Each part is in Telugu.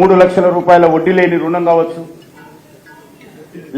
మూడు లక్షల రూపాయల వడ్డీ లేని రుణం కావచ్చు.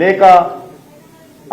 లేక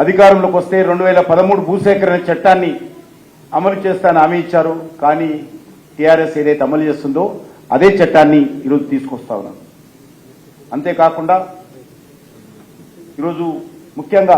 అధికారంలోకి వస్తే రెండు వేల పదమూడు భూసేకరణ చట్టాన్ని అమలు చేస్తానని హామీ ఇచ్చారు. కానీ టీఆర్ఎస్ ఏదైతే అమలు చేస్తుందో అదే చట్టాన్ని ఈరోజు తీసుకొస్తా ఉన్నాను అంతేకాకుండా ఈరోజు ముఖ్యంగా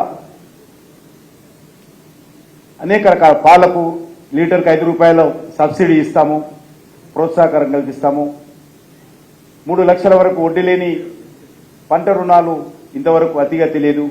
అనేక రకాల పాలకు లీటర్కి ఐదు రూపాయల సబ్సిడీ ఇస్తాము. ప్రోత్సాహకరం కల్పిస్తాము మూడు లక్షల వరకు వడ్డీ లేని పంట రుణాలు ఇంతవరకు అతిగా తెలియదు.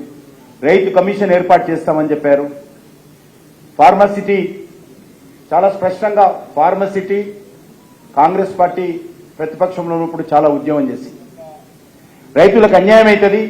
రైతు కమిషన్ ఏర్పాటు చేస్తామని చెప్పారు. ఫార్మసిటీ చాలా స్పష్టంగా ఫార్మసిటీ కాంగ్రెస్ పార్టీ ప్రతిపక్షంలో ఉన్నప్పుడు చాలా ఉద్యమం చేసింది. రైతులకు అన్యాయం అవుతుంది.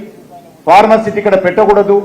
ఫార్మసిటీ ఇక్కడ పెట్టకూడదు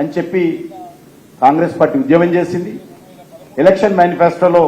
అని చెప్పి కాంగ్రెస్ పార్టీ ఉద్యమం చేసింది. ఎలక్షన్ మేనిఫెస్టోలో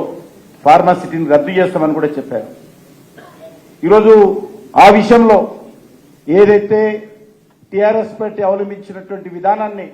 ఫార్మసిటీని రద్దు చేస్తామని కూడా చెప్పారు. ఈరోజు ఆ విషయంలో ఏదైతే టీఆర్ఎస్ పార్టీ అవలంబించినటువంటి విధానాన్ని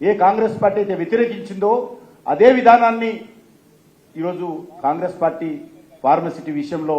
ఏ కాంగ్రెస్ పార్టీ అయితే వ్యతిరేకించిందో అదే విధానాన్ని ఈరోజు కాంగ్రెస్ పార్టీ ఫార్మసిటీ విషయంలో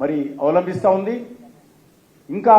మరి అవలంబిస్తూ ఉంది. ఇంకా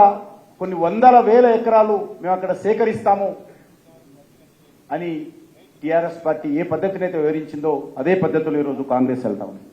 కొన్ని వందల వేల ఎకరాలు మేము అక్కడ సేకరిస్తాము అని టీఆర్ఎస్ పార్టీ ఏ పద్ధతినైతే వివరించిందో అదే పద్ధతిలో ఈరోజు కాంగ్రెస్ వెళ్తా ఉంది.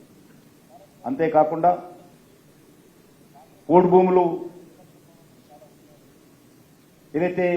అంతేకాకుండా పోడు భూములు ఏదైతే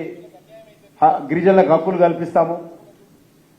గిరిజనులకు హక్కులు కల్పిస్తామో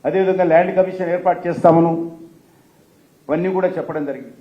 అదేవిధంగా ల్యాండ్ కమిషన్ ఏర్పాటు చేస్తామను ఇవన్నీ కూడా చెప్పడం జరిగింది.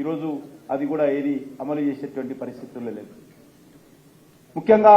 ఈరోజు అది కూడా ఏది అమలు చేసేటువంటి పరిస్థితుల్లో లేదు. ముఖ్యంగా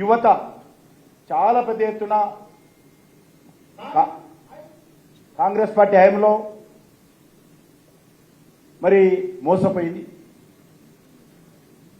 యువత చాలా పెద్ద ఎత్తున కాంగ్రెస్ పార్టీ హయాంలో మరి మోసపోయింది.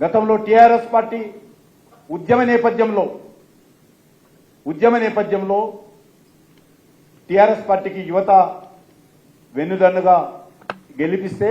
గతంలో టీఆర్ఎస్ పార్టీ ఉద్యమ నేపథ్యంలో ఉద్యమ నేపథ్యంలో టీఆర్ఎస్ పార్టీకి యువత వెన్నుదన్నుగా గెలిపిస్తే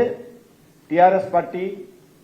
టీఆర్ఎస్ పార్టీ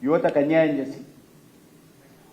యువతకు అన్యాయం చేసి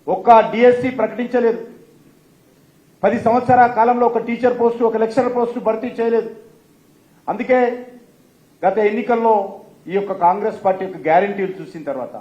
ఒక్క డిఎస్సి ప్రకటించలేదు. పది సంవత్సరాల కాలంలో ఒక టీచర్ పోస్టు ఒక లెక్చరర్ పోస్టు భర్తీ చేయలేదు. అందుకే గత ఎన్నికల్లో ఈ యొక్క కాంగ్రెస్ పార్టీ యొక్క గ్యారంటీలు చూసిన తర్వాత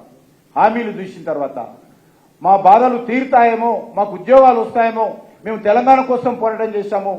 హామీలు చూసిన తర్వాత మా బాధలు తీరుతాయేమో మాకు ఉద్యోగాలు వస్తాయేమో మేము తెలంగాణ కోసం పోరాటం చేశాము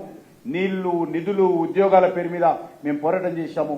నీళ్ళు నిధులు ఉద్యోగాల పేరు మీద మేము పోరాటం చేశాము.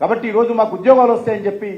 కాబట్టి ఈరోజు మాకు ఉద్యోగాలు వస్తాయని చెప్పి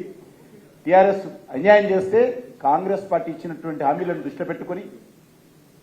టీఆర్ఎస్ అన్యాయం చేస్తే కాంగ్రెస్ పార్టీ ఇచ్చినటువంటి హామీలను దృష్టిలో పెట్టుకొని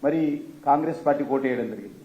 మరి కాంగ్రెస్ పార్టీ ఓటు వేయడం జరిగింది.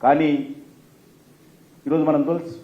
కానీ ఈరోజు మనం తెలుసు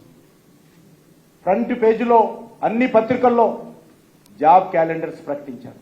ఫ్రంట్ పేజీలో అన్ని పత్రికల్లో జాబ్ క్యాలెండర్స్ ప్రకటించారు.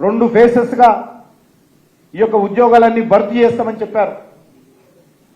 రెండు ఫేసెస్గా ఈ యొక్క ఉద్యోగాలన్నీ భర్తీ చేస్తామని చెప్పారు.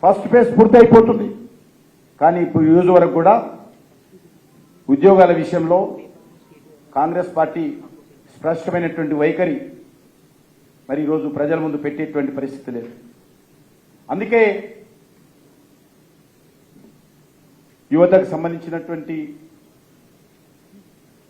ఫస్ట్ ఫేజ్ పూర్తి అయిపోతుంది కానీ ఇప్పుడు ఈరోజు వరకు కూడా ఉద్యోగాల విషయంలో కాంగ్రెస్ పార్టీ స్పష్టమైనటువంటి వైఖరి. మరి ఈరోజు ప్రజల ముందు పెట్టేటువంటి పరిస్థితి లేదు. అందుకే యువతకు సంబంధించినటువంటి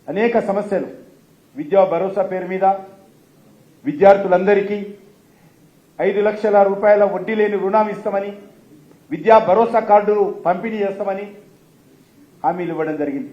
అనేక సమస్యలు. విద్యా భరోసా పేరు మీద విద్యార్థులందరికీ ఐదు లక్షల రూపాయల వడ్డీ లేని రుణం ఇస్తామని విద్యా భరోసా కార్డులు పంపిణీ చేస్తామని హామీలు ఇవ్వడం జరిగింది.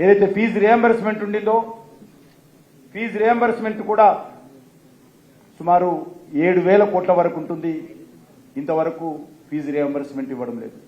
ఏదైతే ఫీజు రియంబర్స్మెంట్ ఉండిందో ఫీజు రియంబర్స్మెంట్ కూడా సుమారు ఏడు వేల కోట్ల వరకు ఉంటుంది. ఇంతవరకు ఫీజు రియంబర్స్మెంట్ ఇవ్వడం లేదు.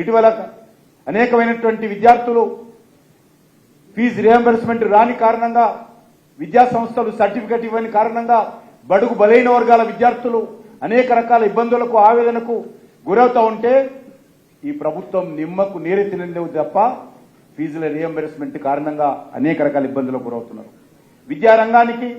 ఇటీవల అనేకమైనటువంటి విద్యార్థులు ఫీజు రియంబర్స్మెంట్ రాని కారణంగా విద్యా సంస్థలు సర్టిఫికెట్ ఇవ్వని కారణంగా బడుగు బలైన వర్గాల విద్యార్థులు అనేక రకాల ఇబ్బందులకు ఆవేదనకు గురవుతా ఉంటే ఈ ప్రభుత్వం నిమ్మకు నీరెత్తినందేవు తప్ప ఫీజుల రియంబర్స్మెంట్ కారణంగా అనేక రకాల ఇబ్బందులకు గురవుతున్నారు. విద్యారంగానికి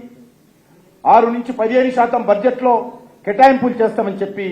ఆరు నుంచి పదిహేను శాతం బడ్జెట్లో కేటాయింపులు చేస్తామని చెప్పి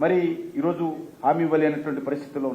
మరి ఈరోజు హామీ ఇవ్వలేనటువంటి పరిస్థితుల్లో